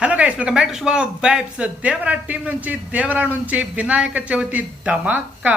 Hello guys welcome back to Shubha vibes Devara team నుంచి దేవరా నుంచి వినాయక చవితి ధమాకా.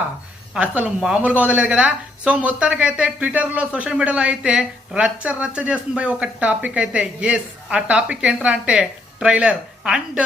అసలు మామూలుగా వదలేదు కదా? సో మొత్తానికైతే ట్విట్టర్లో సోషల్ మీడియాలో అయితే రచ్చ రచ్చ చేస్తుంది పోయి ఒక టాపిక్ అయితే. ఎస్ ఆ టాపిక్ ఏంట్రా అంటే ట్రైలర్ అండ్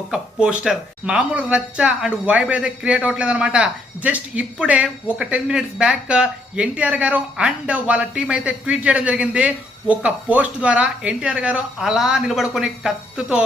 ఒక పోస్టర్ మామూలు రచ్చ అండ్ వైబ్ అయితే క్రియేట్ అవ్వట్లేదు అనమాట జస్ట్ ఇప్పుడే ఒక టెన్ మినిట్స్ బ్యాక్ ఎన్టీఆర్ గారు అండ్ వాళ్ళ టీం అయితే ట్వీట్ చేయడం జరిగింది. ఒక పోస్ట్ ద్వారా ఎన్టీఆర్ గారు అలా నిలబడుకునే కత్తుతో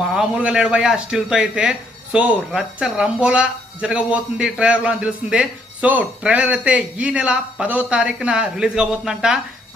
మామూలుగా లేడబోయే ఆ స్టిల్తో అయితే. సో రచ్చ రంబోలా జరగబోతుంది ట్రైలర్లో అని తెలుస్తుంది. సో ట్రైలర్ అయితే ఈ నెల పదవ తారీఖున రిలీజ్ కాబోతుందంట.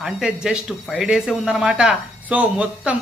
అంటే జస్ట్ ఫైవ్ డేసే ఉందన్నమాట. సో మొత్తం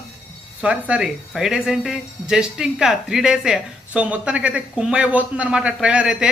సారీ సారీ ఫైవ్ డేస్ ఏంటి? జస్ట్ ఇంకా త్రీ డేసే. సో మొత్తానికైతే కుమ్మైపోతుంది అనమాట ట్రైలర్ అయితే.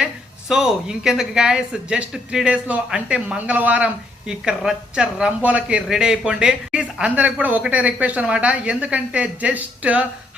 సో ఇంకెందుకు గాయస్ జస్ట్ త్రీ డేస్లో అంటే మంగళవారం ఇక రచ్చ రంబోలకి రెడీ అయిపోండి. ప్లీజ్ అందరికి కూడా ఒకటే రిక్వెస్ట్ అనమాట ఎందుకంటే జస్ట్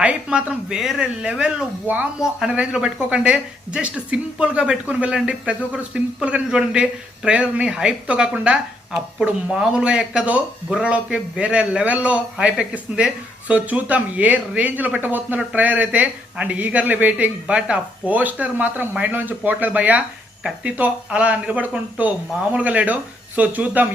హైప్ మాత్రం వేరే లెవెల్లో వామో అనే రేంజ్లో పెట్టుకోకండి. జస్ట్ సింపుల్గా పెట్టుకుని వెళ్ళండి. ప్రతి ఒక్కరు సింపుల్గా చూడండి. ట్రైలర్ని హైప్తో కాకుండా అప్పుడు మామూలుగా ఎక్కదో బుర్రలోకి వేరే లెవెల్లో హైప్ ఎక్కిస్తుంది. సో చూద్దాం ఏ రేంజ్లో పెట్టబోతున్నారో ట్రైలర్ అయితే. అండ్ ఈగర్లీ వెయిటింగ్ బట్ ఆ పోస్టర్ మాత్రం మైండ్లో నుంచి పోవట్లేదు భయ్యా. కత్తితో అలా నిలబడుకుంటూ మామూలుగా లేడు. సో చూద్దాం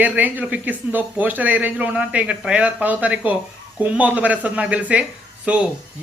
ఏ రేంజ్లో ఎక్కిస్తుందో పోస్టర్ ఏ రేంజ్లో ఉండాలంటే ఇంకా ట్రైలర్ పదో తారీఖు కుమ్మోతులు భరేస్తుంది నాకు తెలిసి. So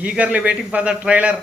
eagerly waiting for the trailer.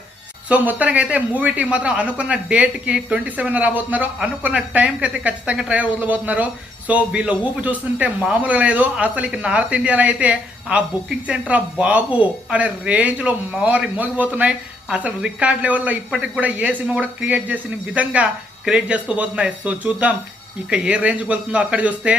So మొత్తానికి అయితే మూవీ టీం మాత్రం అనుకున్న డేట్కి ట్వంటీ సెవెన్ రాబోతున్నారు. అనుకున్న టైంకి అయితే ఖచ్చితంగా ట్రైలర్ వదలబోతున్నారు. సో వీళ్ళ ఊపు చూస్తుంటే మామూలుగా లేదు. అసలు ఇక నార్త్ ఇండియాలో అయితే ఆ బుకింగ్ సెంటర్ బాబు అనే రేంజ్లో మారి మోగిపోతున్నాయి. అసలు రికార్డ్ లెవెల్లో ఇప్పటికి కూడా ఏ సినిమా కూడా క్రియేట్ చేసిన విధంగా క్రియేట్ చేస్తూ పోతున్నాయి సో చూద్దాం. ఇక ఏ రేంజ్కి వెళ్తుందో అక్కడ చూస్తే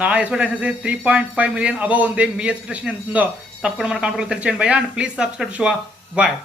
నా ఎక్స్పెక్టేషన్ అయితే three point five million above ఉంది. మీ ఎక్స్పెక్టేషన్ ఎంత ఉందో తప్పకుండా మన కౌంటర్లో తెలియచేయండి భయ్యా. అండ్ ప్లీజ్ సబ్స్క్రైబ్ షువా బాయ్